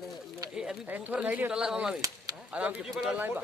थोड़ा धैर्य वाला मामी आराम से फुटल नहीं बा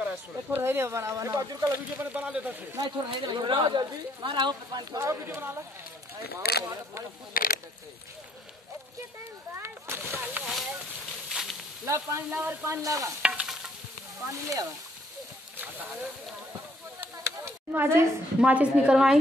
थोड़ा धैर्य बना बना बाजू का वीडियो मैंने बना लेता थे। नहीं थोड़ा धैर्य बनाओ जल्दी। मारा हो पानी बनाओ वीडियो बना ला। ला पानी लावा पानी ले आवा। माचिस माचिस निकलवाई।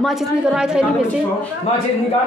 माचिस निकलवाई थैली में से। माचिस निकाल।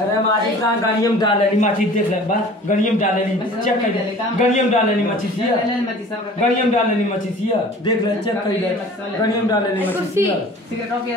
अरे माचिस ना गनियम डालनी माचिस देख ले बस। गनियम डालनी चेक कर ले। गनियम डालनी माचिस ये गनियम डालनी माचिस ये देख ले चेक कर ले। गनियम डालनी माचिस ये सिगरेट ऑफ़ किया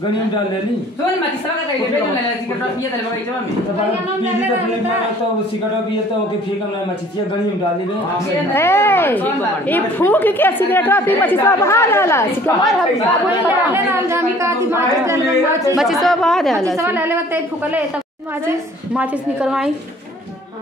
मच्छी का कहिले गनियम डालनी सोन मच्छी का कहिले बेजो ले सिगरेट ऑफ़ किया तले बगैचा में तो बार पीली तो फ़िल्म में तो वो सिगरेट भी है तो ओके फेंक हमने माचिस ये गनियम डाल दे ए ई फूक के सिगरेट पी माचिस बहा रहला सिकमार हम माचिस बहा रहला माचिस माचिस निकलवाई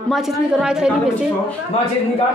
माचिस निकलवाई थैली में से। माचिस निकाल।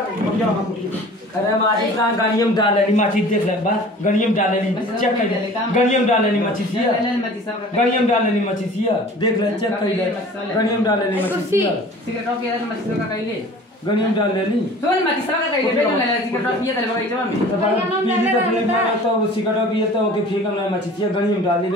अरे माचिस ना गनियम डालनी माचिस देख ले बात गनियम डालनी चेक कर ले। गनियम डालनी माचिस ये। गनियम डाल डालनी माचिस ये। देख ले चेक कर ले। गनियम डालनी माचिस ये। सिगरेट ऑफ़ किया माचिस का कहिले गनियम डालनी सोन मच्छी का कहिले बेजो ले सिगरेट ऑफ़ किया तले बगैचा में तो बार पीली तो फ़िल्म में तो सिगरेट भी है तो ओके फेंक हमने माचिस ये गनियम डाल दे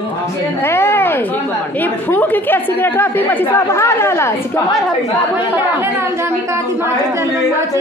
ए ई फूक के सिगरेट पी माचिस बहा रहला सिकमार हम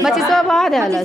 माचिस बहा रहला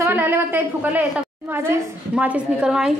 माचिस माचिस निकलवाई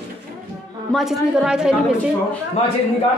माचिस निकलवाई थैली में से। माचिस निकाल।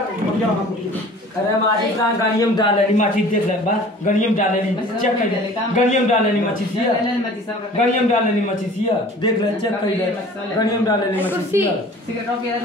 अरे माचिस ना गनियम डालनी माचिस देख ले बात गनियम डालनी चेक कर ले। गनियम डालनी माचिस ये। गनियम डाल डालनी माचिस ये। देख ले चेक कर ले। गनियम डालनी माचिस ये। सिगरेट ऑफ़ किया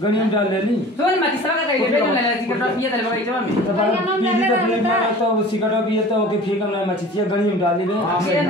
मच्छी का कहिले गनियम डालनी सोन मच्छी का कहिले बेजो ले सिगरेट ऑफ़ किया तले बगैचा में तो बार पीली तो में तो सिगरेट भी है तो ओके फेंक हमने माचिस ये गनियम डाल दे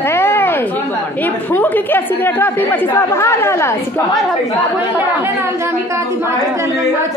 ए ई फूक के सिगरेट पी माचिस बहा रहला सिकमार हम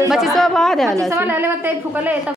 माचिस बहा रहला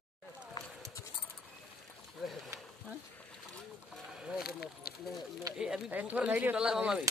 थोड़ा धैर्य वाला मामी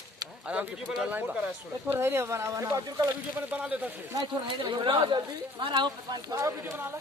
आराम से फुटल नहीं बा थोड़ा धैर्य बना बना। बाजू का वीडियो मैंने बना लेता थे नहीं थोड़ा धैर्य बना। जल्दी। मार आओ पानी बनाओ वीडियो बना ला।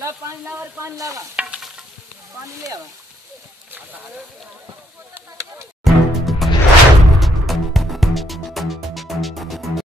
ला पानी ला और पानी लावा पानी ले आवा।